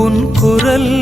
உன் குரல்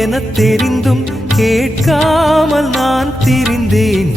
என தெரிந்தும் கேட்காமல் நான் திரிந்தேன்.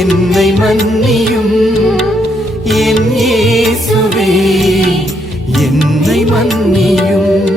என்னை மன்னியும். என் இயேசுவே என்னை மன்னியும்.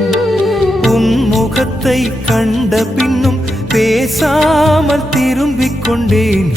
உன் முகத்தை கண்ட பின்னும் பேசாமல் திரும்பிக் கொண்டேன்.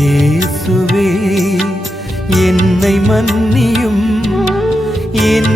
இயேசுவே என்னை மன்னியும். என்